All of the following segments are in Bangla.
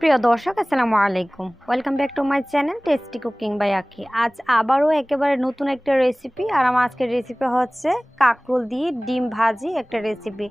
প্রিয় দর্শক, আসসালামু আলাইকুম। Welcome back to my channel tasty cooking by Akhi আজ আবারও একেবারে নতুন একটা রেসিপি আর আমার আজকের রেসিপি হচ্ছে কাকরুল দিয়ে ডিম ভাজি একটা রেসিপি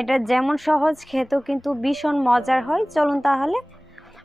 এটা যেমন সহজ, খেতেও কিন্তু ভীষণ মজার হয়। চলুন তাহলে,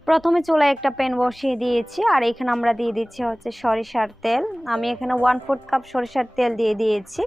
প্রথমে চুলায় একটা প্যান বসিয়ে দিয়েছি, আর এখানে আমরা দিয়ে দিচ্ছি হচ্ছে সরিষার তেল। আমি এখানে ওয়ান ফোর্থ কাপ সরিষার তেল দিয়ে দিয়েছি।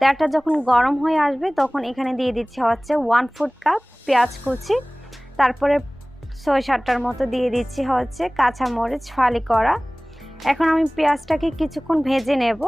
তেলটা যখন গরম হয়ে আসবে, তখন এখানে দিয়ে দিচ্ছি হচ্ছে ওয়ান ফোর্থ কাপ পেঁয়াজ কুচি, তারপরে ছয় সাতটার মতো দিয়ে দিচ্ছি হচ্ছে কাঁচা মরিচ ফালি করা। এখন আমি পেঁয়াজটাকে কিছুক্ষণ ভেজে নেব।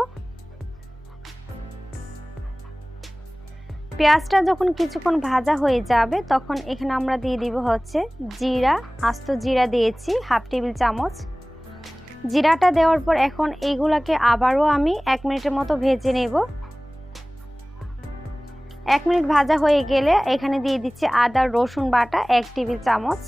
পেঁয়াজটা যখন কিছুক্ষণ ভাজা হয়ে যাবে, তখন এখানে আমরা দিয়ে দিব হচ্ছে জিরা। আস্ত জিরা দিয়েছি, হাফ টেবিল চামচ। জিরাটা দেওয়ার পর এখন এইগুলাকে আবারও আমি এক মিনিটের মতো ভেজে নেব। এক মিনিট ভাজা হয়ে গেলে এখানে দিয়ে দিচ্ছি আদা, রসুন বাটা, এক টেবিল চামচ।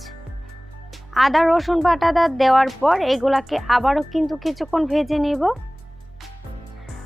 আদা, রসুন বাটাটা দেওয়ার পর এগুলাকে আবারও কিন্তু কিছুক্ষণ ভেজে নেব।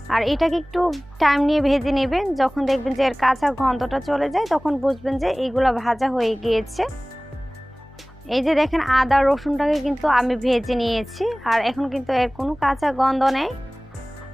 আর এটাকে একটু টাইম নিয়ে ভেজে নেবেন। যখন দেখবেন যে এর কাঁচা গন্ধটা চলে যায়, তখন বুঝবেন যে এগুলো ভাজা হয়ে গিয়েছে। এই যে দেখেন, আদা, রসুনটাকে কিন্তু আমি ভেজে নিয়েছি। আর এখন কিন্তু এর কোনো কাঁচা গন্ধ নেই।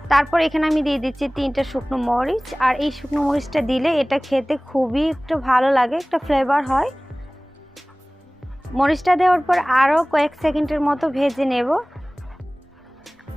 তারপর এখানে আমি দিয়ে দিচ্ছি তিনটা শুকনো মরিচ। আর এই শুকনো মরিচটা দিলে এটা খেতে খুবই একটু ভালো লাগে, একটা ফ্লেভার হয়। মরিচটা দেওয়ার পর আরও কয়েক সেকেন্ডের মতো ভেজে নেব।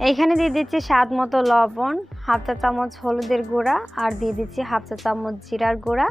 এইখানে দিয়ে দিচ্ছি স্বাদ মতো লবণ, হাফ চা চামচ হলুদের গুঁড়া আর দিয়ে দিচ্ছি হাফ চা চামচ জিরার গুঁড়া।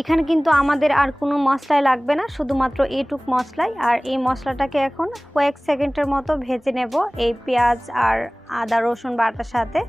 এখানে কিন্তু আমাদের আর কোনো মশলাই লাগবে না, শুধুমাত্র এইটুক মশলাই। আর এই মশলাটাকে এখন কয়েক সেকেন্ডের মতো ভেজে নেব এই পেঁয়াজ আর আদা রসুন বাটার সাথে।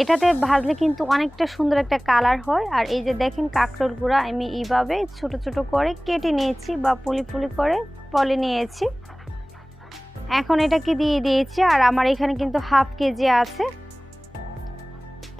এটাতে ভাজলে কিন্তু অনেকটা সুন্দর একটা কালার হয়। আর এই যে দেখেন কাঁকড়োর গুঁড়া আমি এইভাবে ছোট ছোট করে কেটে নিয়েছি বা পুলি পুলি করে পলে নিয়েছি। এখন এটাকে দিয়ে দিয়েছি আর আমার এখানে কিন্তু হাফ কেজি আছে।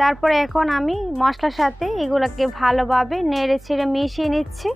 তারপরে এখন আমি মশলার সাথে এগুলোকে ভালোভাবে নেড়ে ছেড়ে মিশিয়ে নিচ্ছি।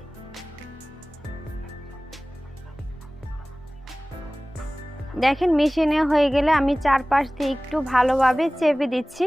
দেখেন মিশিয়ে নেওয়া হয়ে গেলে আমি চারপাশ দিয়ে একটু ভালোভাবে চেপে দিচ্ছি।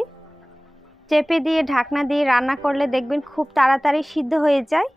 চেপে দিয়ে, ঢাকনা দিয়ে রান্না করলে দেখবেন খুব তাড়াতাড়ি সিদ্ধ হয়ে যায়।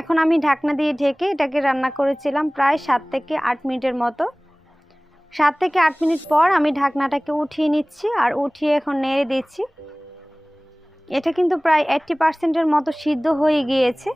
এখন আমি ঢাকনা দিয়ে ঢেকে এটাকে রান্না করেছিলাম প্রায় সাত থেকে আট মিনিটের মতো। সাত থেকে আট মিনিট পর আমি ঢাকনাটাকে উঠিয়ে নিচ্ছি আর উঠিয়ে এখন নেড়ে দিচ্ছি। এটা কিন্তু প্রায় এইট্টি পার্সেন্টের মতো সিদ্ধ হয়ে গিয়েছে।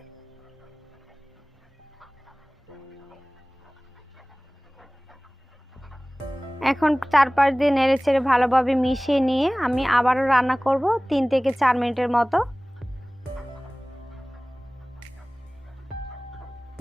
এখন চার পাঁচ দিন নেড়ে ছেড়ে ভালোভাবে মিশিয়ে নিয়ে আমি আবারও রান্না করব তিন থেকে চার মিনিটের মতো।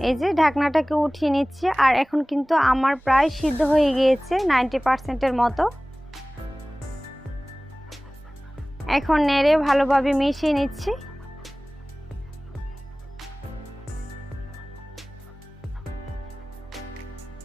এই যে ঢাকনাটাকে উঠিয়ে নিচ্ছি আর এখন কিন্তু আমার প্রায় সিদ্ধ হয়ে গিয়েছে নাইনটি পার্সেন্টের মতো। এখন নেড়ে ভালোভাবে মিশিয়ে নিচ্ছি।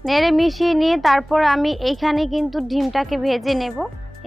নেড়ে মিশিয়ে নিয়ে তারপর আমি এইখানে কিন্তু ডিমটাকে ভেজে নেব।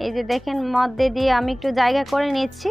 এই যে দেখেন মধ্যে দিয়ে আমি একটু জায়গা করে নিচ্ছি।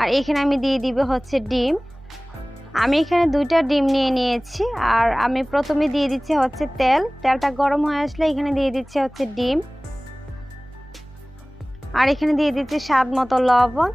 আর এখানে আমি দিয়ে দিব হচ্ছে ডিম। আমি এখানে দুইটা ডিম নিয়ে নিয়েছি। আর আমি প্রথমে দিয়ে দিচ্ছি হচ্ছে তেল। তেলটা গরম হয়ে আসলে এখানে দিয়ে দিচ্ছি হচ্ছে ডিম। আর এখানে দিয়ে দিচ্ছি স্বাদ মতো লবণ।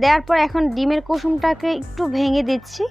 দেওয়ার পর এখন ডিমের কুসুমটাকে একটু ভেঙে দিচ্ছি।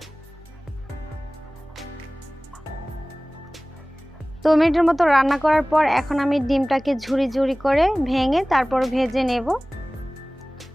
দু মিনিটের মতো রান্না করার পর এখন আমি ডিমটাকে ঝুড়ি ঝুড়ি করে ভেঙে তারপর ভেজে নেব।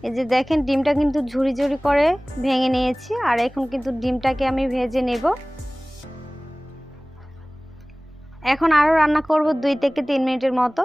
এই যে দেখেন, ডিমটা কিন্তু ঝুড়ি ঝুড়ি করে ভেঙে নিয়েছি আর এখন কিন্তু ডিমটাকে আমি ভেজে নেব। এখন আরও রান্না করব দুই থেকে তিন মিনিটের মতো।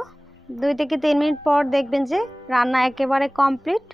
দুই থেকে তিন মিনিট পর দেখবেন যে রান্না একেবারে কমপ্লিট।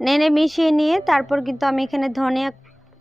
নেড়ে মিশিয়ে নিয়ে তারপর কিন্তু আমি এখানে ধনিয়া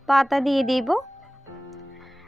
পাতা দিয়ে দিব।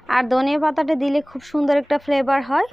আর ধনিয়া পাতাটা দিলে খুব সুন্দর একটা ফ্লেভার হয়।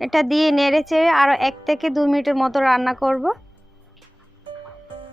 এটা দিয়ে নেড়ে চেড়ে আরও এক থেকে দু মিনিটের মতো রান্না করব।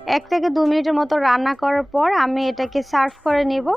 এক থেকে দু মিনিটের মতো রান্না করার পর আমি এটাকে সার্ভ করে নিব।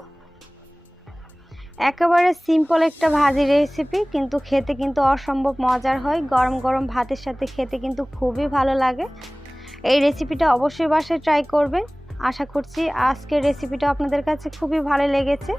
একেবারে সিম্পল একটা ভাজি রেসিপি কিন্তু খেতে কিন্তু অসম্ভব মজার হয়। গরম গরম ভাতের সাথে খেতে কিন্তু খুবই ভালো লাগে। এই রেসিপিটা অবশ্যই বাসায় ট্রাই করবেন। আশা করছি আজকের রেসিপিটা আপনাদের কাছে খুবই ভালো লেগেছে।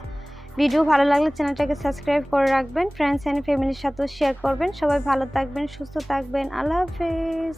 ভিডিও ভালো লাগলে চ্যানেলটাকে সাবস্ক্রাইব করে রাখবেন ফ্রেন্ডস অ্যান্ড ফ্যামিলির সাথেও শেয়ার করবেন। সবাই ভালো থাকবেন, সুস্থ থাকবেন। আল্লাহ হাফেজ।